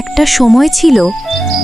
একটা সময় ছিল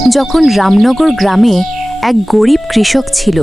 যখন রামনগর গ্রামে এক গরিব কৃষক ছিল।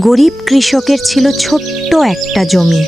গরিব কৃষকের ছিল ছোট্ট একটা জমি।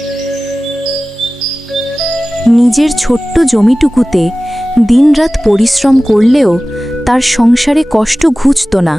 নিজের ছোট্ট জমিটুকুতে দিনরাত পরিশ্রম করলেও তার সংসারে কষ্ট ঘুচত না।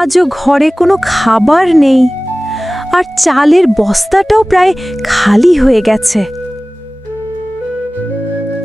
আজও ঘরে কোনো খাবার নেই। আর চালের বস্তাটাও প্রায় খালি হয়ে গেছে।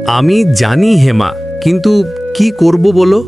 আমি জানি হেমা কিন্তু কি করব বলো?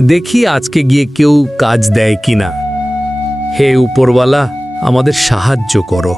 দেখি আজকে গিয়ে কেউ কাজ দেয় কিনা। হে উপরওয়ালা আমাদের সাহায্য করো।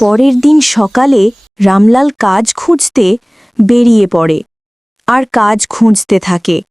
পরের দিন সকালে রামলাল কাজ খুঁজতে বেরিয়ে পড়ে আর কাজ খুঁজতে থাকে।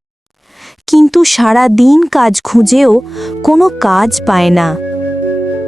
কিন্তু সারা দিন কাজ খুঁজেও কোনো কাজ পায় না।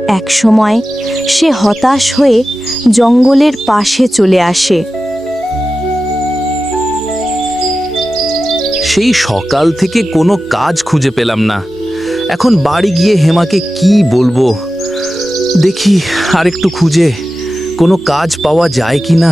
এক সময় সে হতাশ হয়ে জঙ্গলের পাশে চলে আসে। সেই সকাল থেকে কোনো কাজ খুঁজে পেলাম না। এখন বাড়ি গিয়ে হেমাকে কি বলব? দেখি আরেকটু খুঁজে কোনো কাজ পাওয়া যায় কি না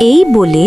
এই বলে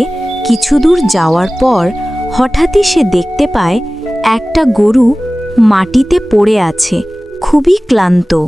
কিছু দূর যাওয়ার পর হঠাৎই সে দেখতে পায় একটা গরু মাটিতে পড়ে আছে খুবই ক্লান্ত।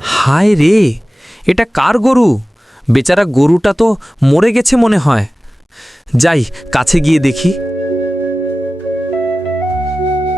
হায় রে এটা কার গরু? বেচারা গরুটা তো মরে গেছে মনে হয়। যাই কাছে গিয়ে দেখি।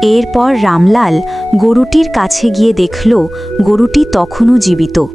এরপর রামলাল গরুটির কাছে গিয়ে দেখল গরুটি তখনও জীবিত।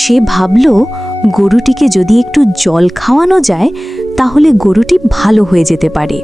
সে ভাবল, গরুটিকে যদি একটু জল খাওয়ানো যায়, তাহলে গরুটি ভালো হয়ে যেতে পারে।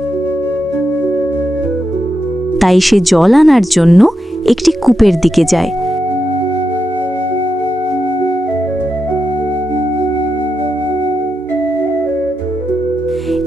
তাই সে জল আনার জন্য একটি কূপের দিকে যায়।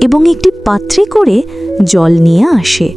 এবং একটি পাত্রে করে জল নিয়ে আসে।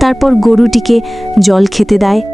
তারপর গরুটিকে জল খেতে দেয়।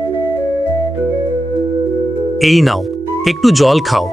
এই নাও একটু জল খাও।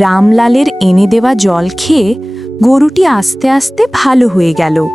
রামলালের এনে দেওয়া জল খেয়ে গরুটি আস্তে আস্তে ভালো হয়ে গেল।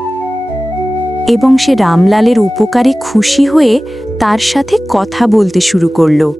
এবং সে রামলালের উপকারে খুশি হয়ে তার সাথে কথা বলতে শুরু করল।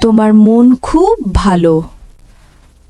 তোমার মন খুব ভালো।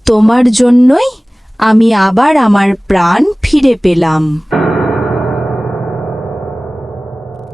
তোমার জন্যই আমি আবার আমার প্রাণ ফিরে পেলাম।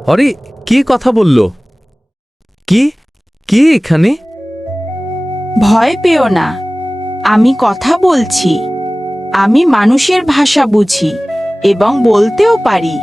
আরে কে কথা বলল? কে? কি এখানে? ভয় পেও না। আমি কথা বলছি। আমি মানুষের ভাষা বুঝি এবং বলতেও পারি।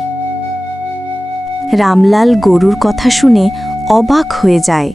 রামলাল গরুর কথা শুনে অবাক হয়ে যায়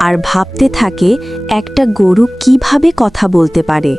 আর ভাবতে থাকে একটা গরু কীভাবে কথা বলতে পারে?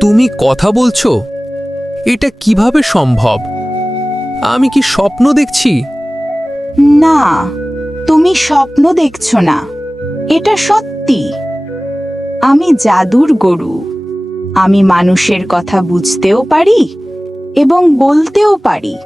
তুমি কথা বলছো? এটা কীভাবে সম্ভব? আমি কি স্বপ্ন দেখছি? না। তুমি স্বপ্ন দেখছ না। এটা সত্যি। আমি জাদুর গরু। আমি মানুষের কথা বুঝতেও পারি এবং বলতেও পারি।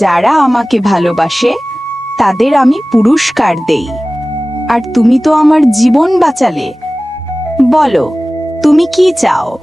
যারা আমাকে ভালোবাসে তাদের আমি পুরস্কার দেই। আর তুমি তো আমার জীবন বাঁচালে। বলো তুমি কি চাও?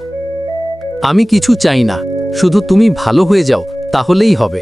আমি কিছু চাই না। শুধু তুমি ভালো হয়ে যাও তাহলেই হবে।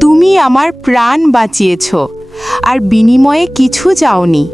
তুমি আমার প্রাণ বাঁচিয়েছ। আর বিনিময়ে কিছু যাওনি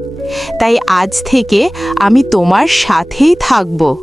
তাই আজ থেকে আমি তোমার সাথেই থাকব।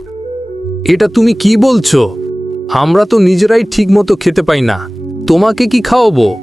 এটা তুমি কি বলছো? আমরা তো নিজেরাই ঠিকমতো খেতে পাই না। তোমাকে কি খাওয়াবো?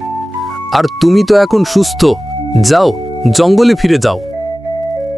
আর তুমি তো এখন সুস্থ। যাও জঙ্গলে ফিরে যাও।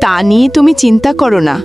তা নিয়ে তুমি চিন্তা করো না।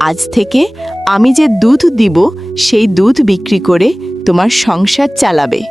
আজ থেকে আমি যে দুধ দিব সেই দুধ বিক্রি করে তোমার সংসার চালাবে।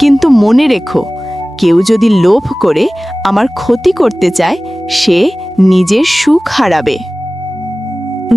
কিন্তু মনে রেখো কেউ যদি লোভ করে আমার ক্ষতি করতে চায় সে নিজের সুখ হারাবে।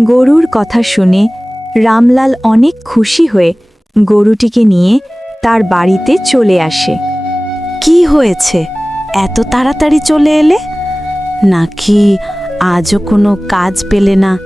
গরুর কথা শুনে রামলাল অনেক খুশি হয়ে গরুটিকে নিয়ে তার বাড়িতে চলে আসে। কি হয়েছে? এত তাড়াতাড়ি চলে এলে? নাকি আজও কোনো কাজ পেলে না?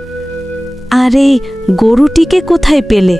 আরে গরুটিকে কোথায় পেলে?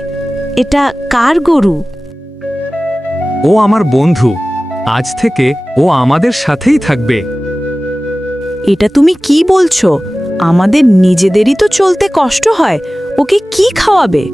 এটা কার গরু? ও আমার বন্ধু। আজ থেকে ও আমাদের সাথেই থাকবে। এটা তুমি কি বলছো? আমাদের নিজেদেরই তো চলতে কষ্ট হয়। ওকে কি খাওয়াবে?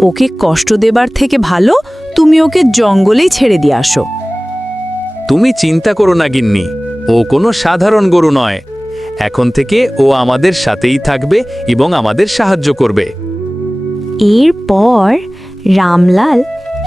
ওকে কষ্ট দেবার থেকে ভালো তুমি ওকে জঙ্গলেই ছেড়ে দিয়ে আসো। তুমি চিন্তা করো না গিন্নি। ও কোনো সাধারণ গরু নয়। এখন থেকে ও আমাদের সাথেই থাকবে এবং আমাদের সাহায্য করবে। এরপর রামলাল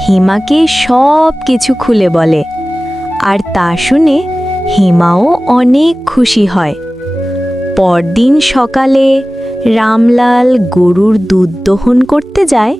হেমাকে সব কিছু খুলে বলে। আর তা শুনে হেমাও অনেক খুশি হয়। পরদিন সকালে রামলাল গরুর দুধ দহন করতে যায়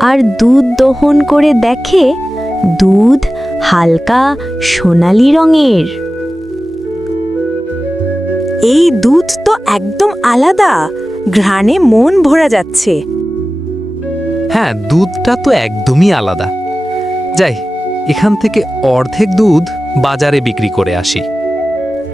আর দুধ দহন করে দেখে দুধ হালকা সোনালি রঙের। এই দুধ তো একদম আলাদা, ঘ্রাণে মন ভরা যাচ্ছে। হ্যাঁ দুধটা তো একদমই আলাদা। যাই এখান থেকে অর্ধেক দুধ বাজারে বিক্রি করে আসি।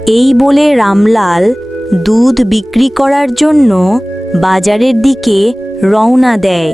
এই বলে রামলাল দুধ বিক্রি করার জন্য বাজারের দিকে রওনা দেয়।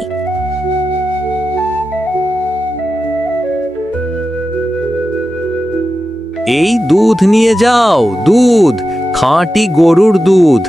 এই দুধ নিয়ে যাও দুধ খাঁটি গরুর দুধ।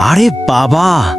আরে বাবা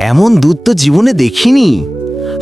এমন দুধ তো জীবনে দেখিনি।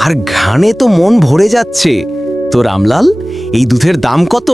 আর ঘানে তো মন ভরে যাচ্ছে। তো রামলাল এই দুধের দাম কত?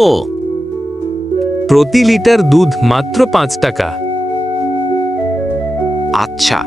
প্রতি লিটার দুধ মাত্র পাঁচ টাকা। আচ্ছা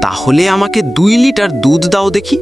তাহলে আমাকে দুই লিটার দুধ দাও দেখি।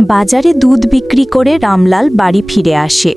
বাজারে দুধ বিক্রি করে রামলাল বাড়ি ফিরে আসে।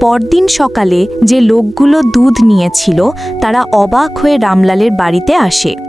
পরদিন সকালে যে লোকগুলো দুধ নিয়েছিল তারা অবাক হয়ে রামলালের বাড়িতে আসে।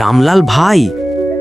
রামলাল ভাই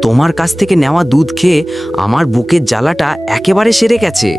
তোমার কাছ থেকে নেওয়া দুধ খেয়ে আমার বুকের জ্বালাটা একেবারে সেরে গেছে।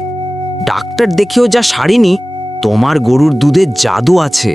ডাক্তার দেখেও যা সারিনি তোমার গরুর দুধে জাদু আছে।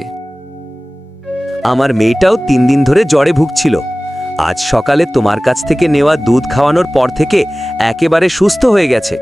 আমার মেয়েটাও তিন দিন ধরে জ্বরে ভুগছিল। আজ সকালে তোমার কাছ থেকে নেওয়া দুধ খাওয়ানোর পর থেকে একেবারে সুস্থ হয়ে গেছে।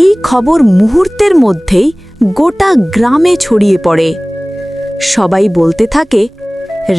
এই খবর মুহূর্তের মধ্যেই গোটা গ্রামে ছড়িয়ে পড়ে। সবাই বলতে থাকে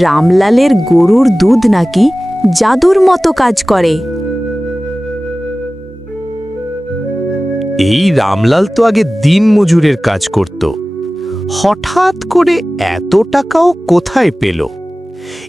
রামলালের গরুর দুধ নাকি জাদুর মতো কাজ করে। এই রামলাল তো আগে দিন মজুরের কাজ করত। হঠাৎ করে এত টাকাও কোথায় পেল?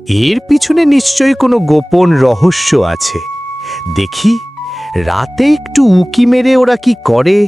এর পিছনে নিশ্চয়ই কোনো গোপন রহস্য আছে। দেখি রাতে একটু উকি মেরে ওরা কি করে?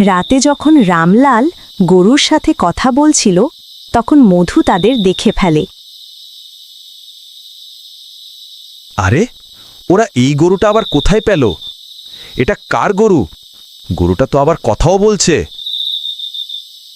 রাতে যখন রামলাল গরুর সাথে কথা বলছিল তখন মধু তাদের দেখে ফেলে। আরে ওরা এই গরুটা আবার কোথায় পেল? এটা কার গরু? গরুটা তো আবার কথাও বলছে।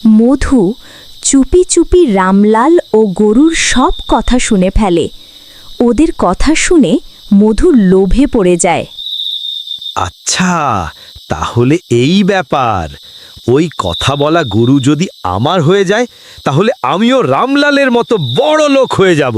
মধু চুপি চুপি রামলাল ও গরুর সব কথা শুনে ফেলে। ওদের কথা শুনে মধু লোভে পড়ে যায়। আচ্ছা তাহলে এই ব্যাপার। ওই কথা বলা গরু যদি আমার হয়ে যায় তাহলে আমিও রামলালের মতো বড় লোক হয়ে যাব।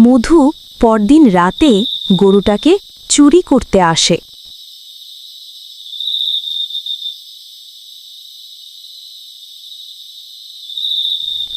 মধু পরদিন রাতে গরুটাকে চুরি করতে আসে।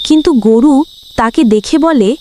কিন্তু গরু তাকে দেখে বলে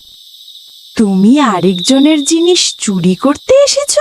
তুমি আরেকজনের জিনিস চুরি করতে এসেছ?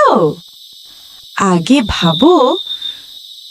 আগে ভাবো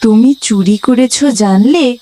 তুমি চুরি করেছ জানলে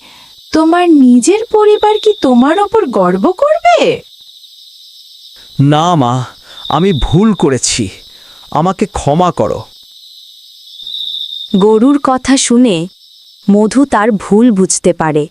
তোমার নিজের পরিবার কি তোমার ওপর গর্ব করবে? না মা আমি ভুল করেছি। আমাকে ক্ষমা করো। গরুর কথা শুনে মধু তার ভুল বুঝতে পারে।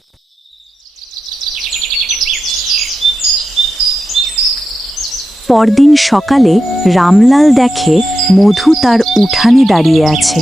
পরদিন সকালে রামলাল দেখে মধু তার উঠানে দাঁড়িয়ে আছে।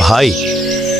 ভাই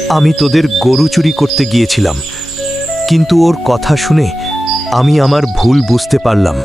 আমি তোদের গরু চুরি করতে গিয়েছিলাম। কিন্তু ওর কথা শুনে আমি আমার ভুল বুঝতে পারলাম।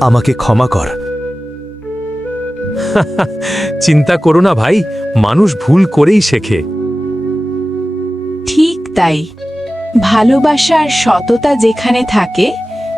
আমাকে ক্ষমা কর। চিন্তা করো না ভাই মানুষ ভুল করেই শেখে। ঠিক তাই। ভালোবাসার সততা যেখানে থাকে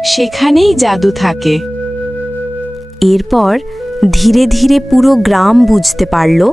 সেখানেই জাদু থাকে। এরপর ধীরে ধীরে পুরো গ্রাম বুঝতে পারল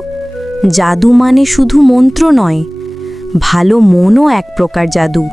জাদু মানে শুধু মন্ত্র নয় ভালো মনও এক প্রকার জাদু।